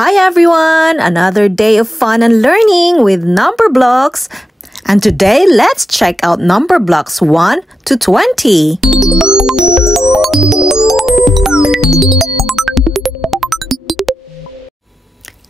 Hi everyone! Another day of fun and learning with number blocks. And today, let's check out number blocks 1 to 20.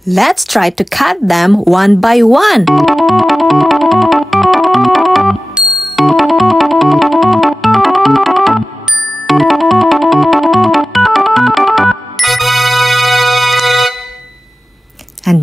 Let's try to cut them one by one.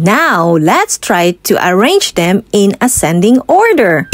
Now let's try to arrange them in ascending order.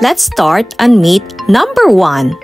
Let's start and meet number one.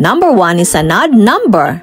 Number one is an odd number.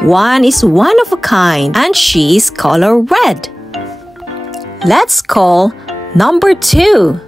One is one of a kind and she is color red. Let's call number two.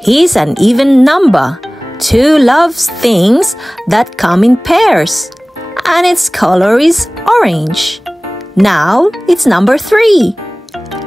He's an even number. Two loves things that come in pairs and its color is orange. Now it's number three.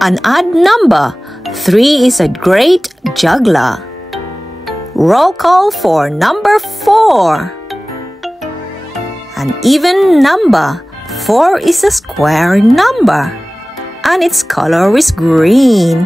An odd number. Three is a great juggler. Roll call for number four an even number. 4 is a square number and its color is green.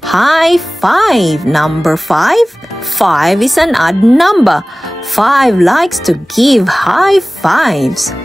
High five, number 5. 5 is an odd number. 5 likes to give high fives.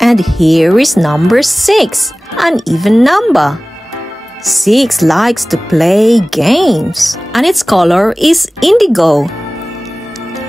And here is number 6, an even number. 6 likes to play games and its color is indigo.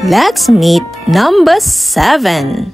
Let's meet number 7.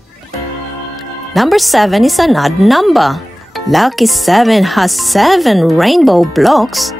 Number 7 is an odd number. Lucky 7 has 7 rainbow blocks.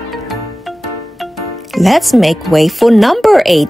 Let's make way for number 8,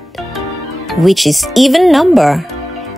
which is even number.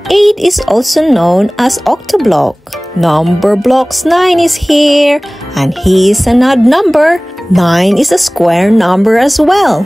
8 is also known as octoblock. Number blocks 9 is here, and he is an odd number. 9 is a square number as well.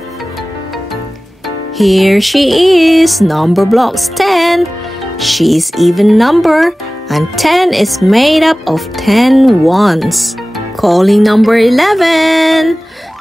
Here she is, number blocks 10. She's even number and 10 is made up of 10 ones. Calling number 11.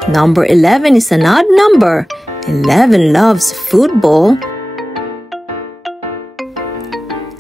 Number 11 is an odd number. 11 loves football.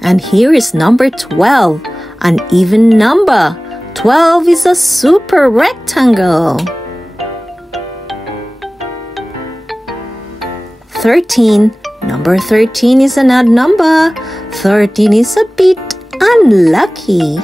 And here is number 12, an even number. 12 is a super rectangle. 13. Number 13 is an odd number. 13 is a bit unlucky.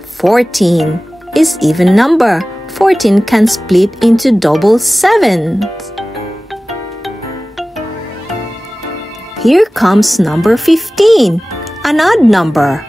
14 is even number. 14 can split into double sevens. Here comes number 15, an odd number.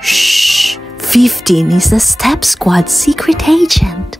Shh, 15 is a Step Squad secret agent.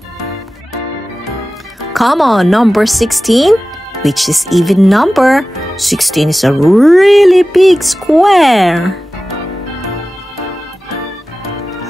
Come on, number 16 which is even number. 16 is a really big square.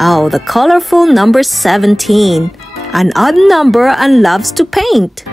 Oh, the colorful number 17, an odd number and loves to paint.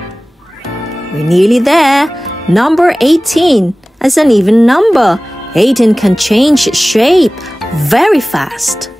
We're nearly there. Number 18 is an even number. 18 can change shape very fast.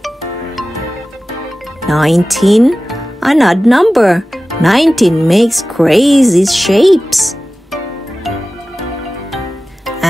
19, an odd number. 19 makes crazy shapes.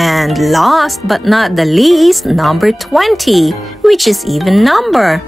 And last but not the least, number 20, which is even number.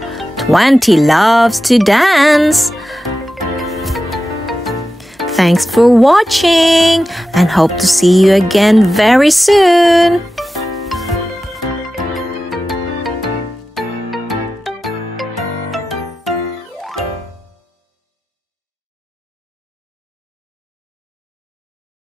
20 loves to dance. Thanks for watching and hope to see you again very soon.